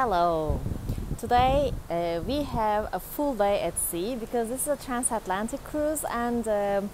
Hello. Today uh, we have a full day at sea because this is a transatlantic cruise and um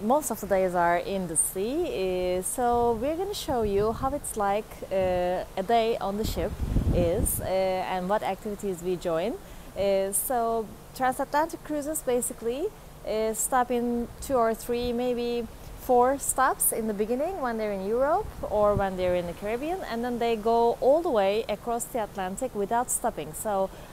most of the days are in the sea. Uh, so we're going to show you how it's like uh, a day on the ship is uh, and what activities we join. Uh, so transatlantic cruises basically uh, stop in two or three, maybe four stops in the beginning when they're in Europe or when they're in the Caribbean, and then they go all the way across the Atlantic without stopping. So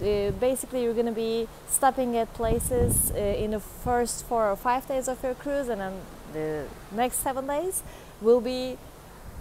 uh, basically, you're going to be stopping at places uh, in the first four or five days of your cruise, and then the next seven days will be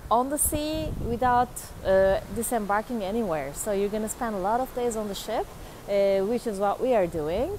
on the sea without uh, disembarking anywhere. So you're going to spend a lot of days on the ship, uh, which is what we are doing.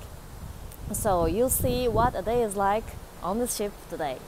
So you'll see what a day is like on the ship today.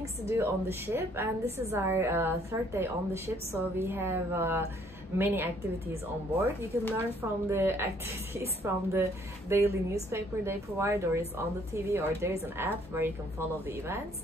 Things to do on the ship, and this is our uh, third day on the ship, so we have uh, many activities on board. You can learn from the activities from the daily newspaper they provide, or is on the TV, or there's an app where you can follow the events.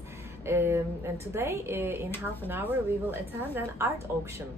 Um, and today, uh, in half an hour, we will attend an art auction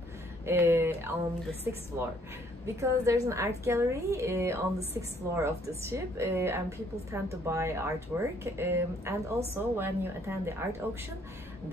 uh, on the sixth floor because there's an art gallery uh, on the sixth floor of the ship uh, and people tend to buy artwork um, and also when you attend the art auction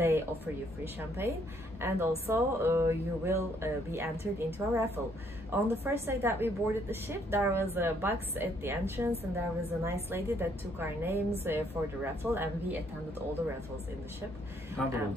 they offer you free champagne and also uh, you will uh, be entered into a raffle on the first day that we boarded the ship there was a box at the entrance and there was a nice lady that took our names uh, for the raffle and we attended all the raffles in the ship Um,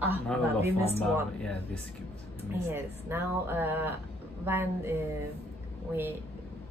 ah well, we missed one Yeah. We missed. Yes. Now, uh, when uh, we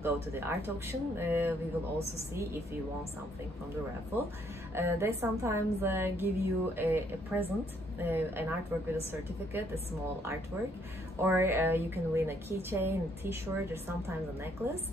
go to the art auction, uh, we will also see if you want something from the raffle. Uh, they sometimes uh, give you a, a present, uh, an artwork with a certificate, a small artwork, or uh, you can win a keychain, a T-shirt, or sometimes a necklace.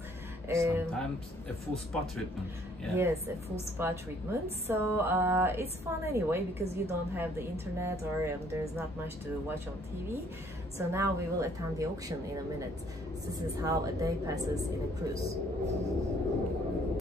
Um, Sometimes a full spot treatment. Yeah. Yes, a full spa treatment. So uh, it's fun anyway because you don't have the internet or um, there's not much to watch on TV. So now we will attend the auction in a minute. This is how a day passes in a cruise.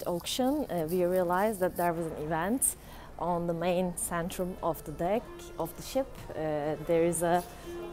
Auction, uh, we realized that there was an event on the main centrum of the deck of the ship. Uh, there is a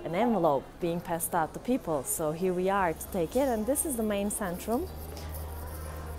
an envelope being passed out to people. So here we are to take it, and this is the main centrum.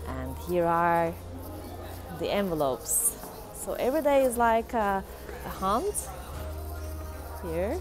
And here are the envelopes. So every day is like a, a hunt here.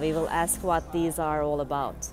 We will ask what these are all about.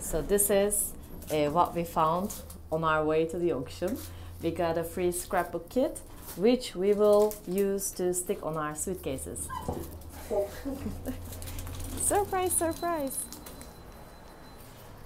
So this is uh, what we found on our way to the auction. We got a free scrapbook kit, which we will use to stick on our suitcases. surprise, surprise!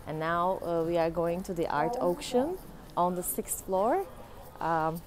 And now uh, we are going to the art auction on the sixth floor. Um,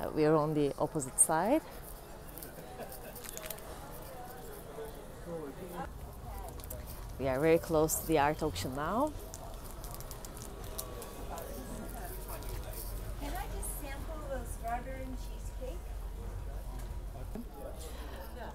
uh, we are on the opposite side. We are very close to the art auction now. Can I just sample the strawberry and cheesecake?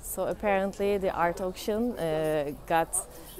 So apparently the art auction uh, got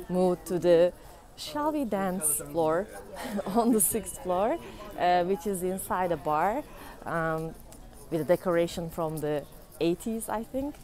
moved to the shall we dance floor on the sixth floor, uh, which is inside a bar um, with a decoration from the 80s, I think.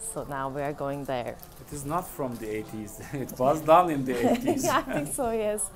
So now we are going there. Is not from the 80s. it was done in the 80s. yeah, I think so. Yes.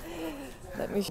Let me.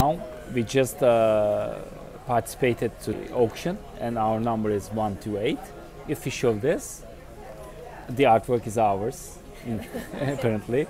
Now we just uh, participated to the auction and our number is 128. If we show this, the artwork is ours, apparently.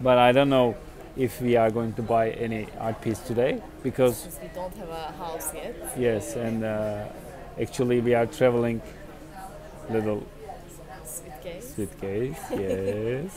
But I don't know if we are going to buy any art piece today because Since we don't have a house yet. yes, and uh, actually we are traveling little Suitcase. suitcase. Yes.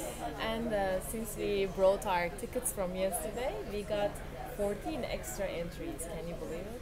And uh, since we brought our tickets from yesterday, we got 14 extra entries. Can you believe it?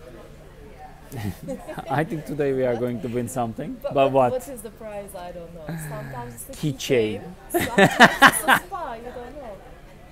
I think today we are going to win something. But, what? What is the prize? I don't know. Sometimes it's a Keychain. Sometimes it's a spa. You don't know.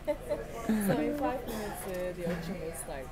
so in five minutes, uh, the auction will start.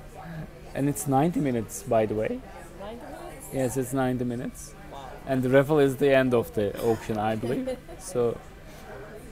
And it's 90 minutes, by the way. 90 minutes. Yes, it's 90 minutes. Wow. And the raffle is the end of the auction, I believe. so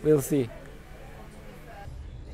we'll see.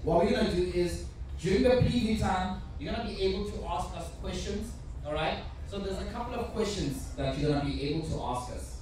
What we're gonna do is during the preview time, you're gonna be able to ask us questions. All right. So there's a couple of questions that you're gonna be able to ask us.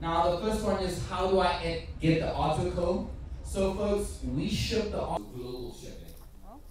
Now the first one is how do I get- the auto code? So folks, we ship the global shipping.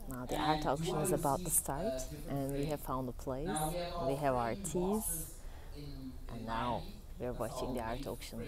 Now the art auction is about to start, and we have found a place. We have our teas, and now we're watching the art auction.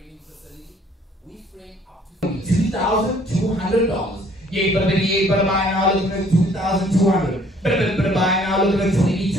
We frame up to two thousand two hundred dollars. Yay, but yay, but buy now looking at two thousand two hundred. But but buy now looking at twenty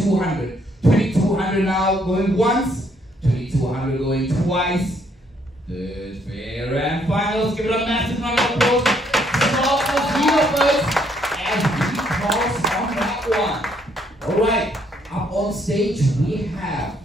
two hundred. Twenty two hundred now going once. Twenty two hundred going twice. Third, fair, and finals. Give it a massive round of applause. Small here first as we cross on that one. All right, up on stage we have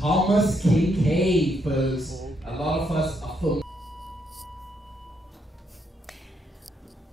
Thomas Kinkade, folks. A lot of us are familiar.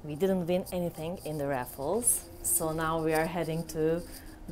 We didn't win anything in the raffles, so now we are heading to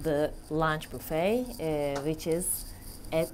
the lunch buffet, uh, which is at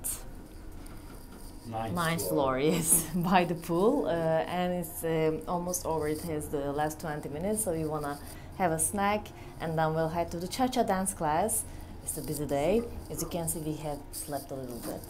ninth floor, yes, by the pool, uh, and it's um, almost over. It has the last 20 minutes, so we wanna have a snack, and then we'll head to the cha-cha dance class. It's a busy day. As you can see, we have slept a little bit.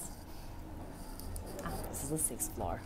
Ah, this is the sixth floor.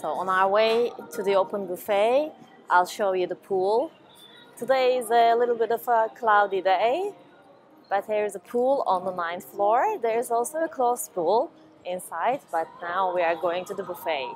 So on our way to the open buffet, I'll show you the pool. Today is a little bit of a cloudy day, but there is a pool on the ninth floor. There's also a closed pool inside, but now we are going to the buffet.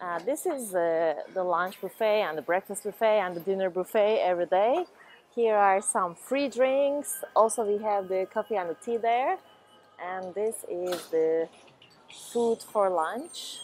Uh, this is uh, the lunch buffet and the breakfast buffet and the dinner buffet every day. Here are some free drinks. Also, we have the coffee and the tea there. And this is the food for lunch.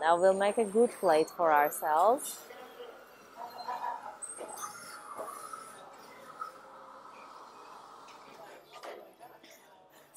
Now we'll make a good plate for ourselves.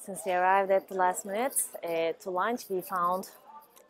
Since we arrived at the last minute uh, to lunch, we found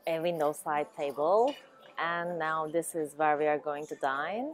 a window side table, and now this is where we are going to dine.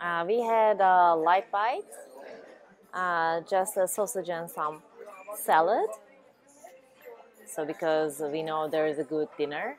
Uh, we had a light bite, uh, just a sausage and some salad. So, because we know there is a good dinner.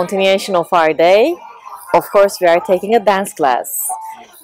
Continuation of our day, of course, we are taking a dance class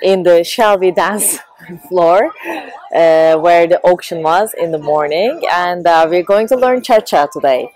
in the Shall We Dance floor uh, where the auction was in the morning, and uh, we're going to learn cha cha today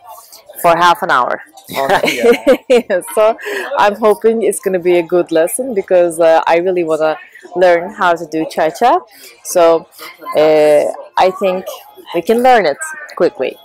for half an hour. so I'm hoping it's going to be a good lesson because uh, I really want to learn how to do cha cha. So uh, I think we can learn it quickly.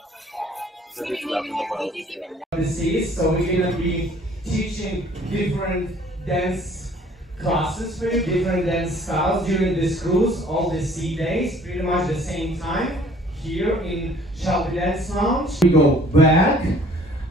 Overseas, so we're gonna be teaching different dance classes for you, different dance styles during this cruise, all the sea days, pretty much the same time here in Shall We Dance Lounge. We go back,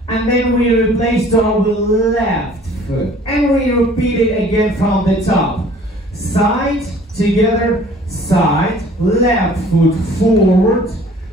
and then we replace our left foot, and we repeat it again from the top. Side, together, side, left foot forward,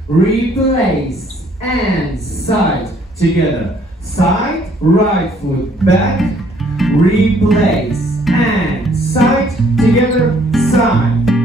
replace, and side, together. Side, right foot back, replace, and side, together, side.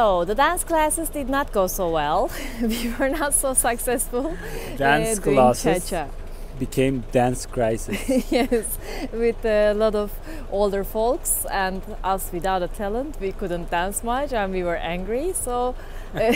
So the dance classes did not go so well. we were not so successful. Dance uh, classes cha-cha. became dance crisis. yes, with a lot of older folks and us without a talent, we couldn't dance much and we were angry. So uh,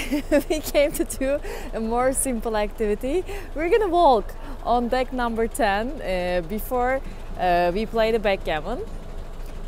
we came to do a more simple activity. We're gonna walk on deck number 10 uh, before uh, we play the backgammon.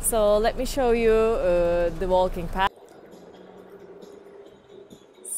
So let me show you uh, the walking path.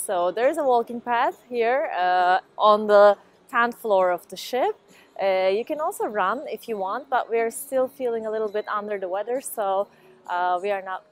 So there's a walking path here uh, on the 10th floor of the ship. Uh, you can also run if you want, but we're still feeling a little bit under the weather, so uh, we are not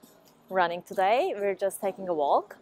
running today. We're just taking a walk.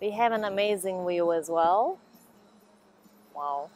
We have an amazing view as well. Wow.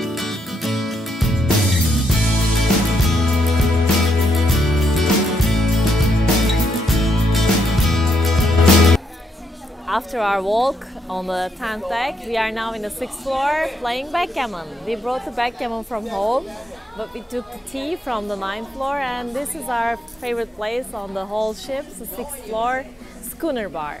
After our walk on the 10th deck, we are now in the 6th floor playing backgammon. We brought the backgammon from home, but we took the tea from the ninth floor, and this is our favorite place on the whole ship, the 6th floor schooner bar.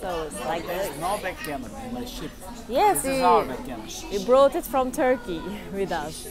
So it's like this. no backgammon in my ship. Yes, This is we, we brought it from Turkey with us.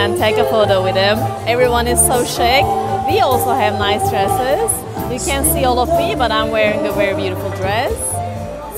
And take a photo with them. Everyone is so chic. We also have nice dresses. You can't see all of me, but I'm wearing a very beautiful dress.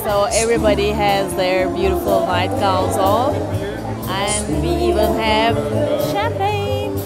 So everybody has their beautiful white gowns on. And we even have champagne.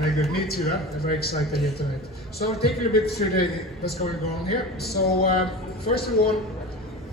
Very good. Me too. Huh? I'm very excited here tonight. So I'll take you a bit through the, what's going on here. So um, first of all,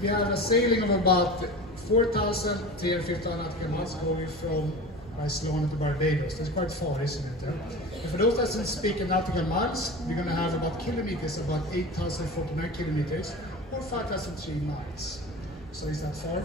we have a sailing of about 4,350 nautical miles going from Iceland to Barbados. That's quite far, isn't it? huh? And for those that doesn't speak in nautical miles, we're going to have about kilometers, about 8,049 kilometers, or 5,003 miles. So is that far?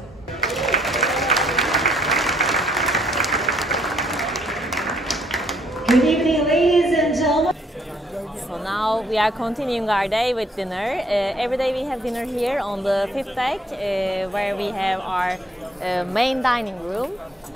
Good evening, ladies. So now we are continuing our day with dinner. Uh, every day we have dinner here on the fifth deck, uh, where we have our uh, main dining room,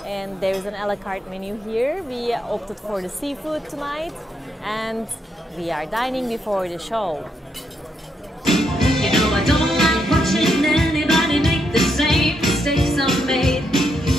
and there is an a la carte menu here. We opted for the seafood tonight, and we are dining before the show.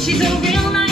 She's a real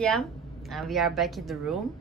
p.m. and we are back in the room.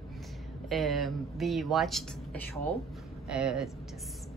Um, we watched a show, uh, just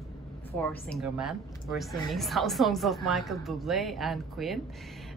four singer men were singing some songs of Michael Bublé and Queen,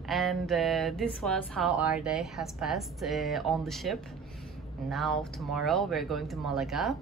and uh, this was how our day has passed uh, on the ship. Now tomorrow we're going to Malaga,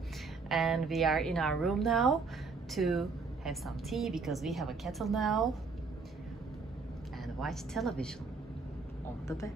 and we are in our room now to have some tea because we have a kettle now, and watch television on the bed.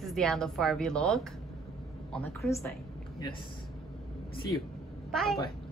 this is the end of our vlog on a cruise day. Yes. See you. Bye. Bye.